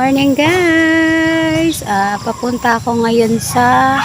morning guys! Ah, papunta ako ngayon sa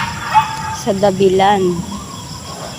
sa Dabilan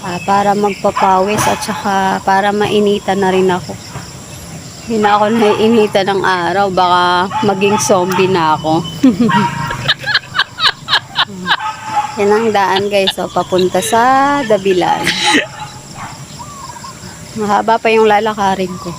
Ah, para magpapawis at saka para mainita na rin ako. Hindi na ako naiinita ng araw, baka maging zombie na ako. Yan ang daan guys, so, papunta sa Dabilan. Mahaba pa yung lalakarin ko.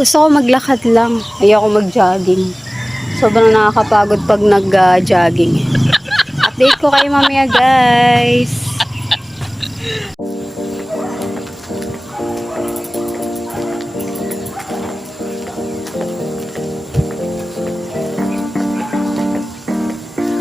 Gusto ko maglakad lang. Ayoko mag-jogging. Sobrang nakakapagod pag nag-jogging. Update ko kayo mamaya, guys.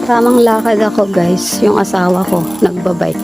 Tamang lakad ako, guys. Yung asawa ko, nagbabike.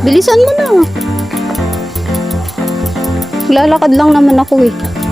Bilisan mo na. Lalakad lang naman ako eh.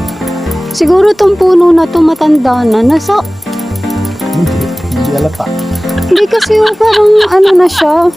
Siguro tong puno na to matanda na. Nasa, Hindi alata. hindi kasi yung parang ano na siya.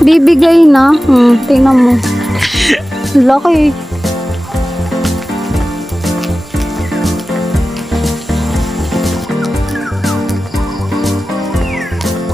Bibigay na. Hmm, tingnan mo. Laki.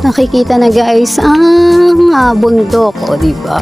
Nakikita na guys ang ah, bundok, o di ba?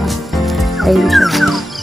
Ayun siya.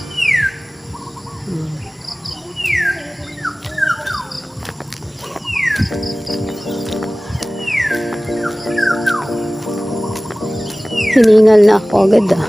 Hiningal na ako agad ah.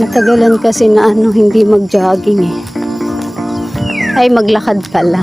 Natagalan kasi na ano, hindi mag-jogging eh. Ay, maglakad pala.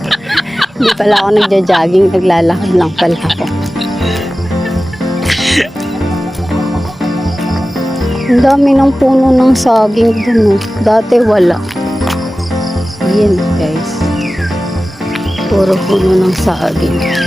hindi pala ako nagja-jogging, naglalakad lang pala ako. Ang dami ng puno ng saging dun oh. Dati wala. Ayan guys. Puro puno ng saging.